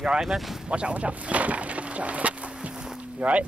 You alright, man? Watch out, watch out. Watch out. You alright?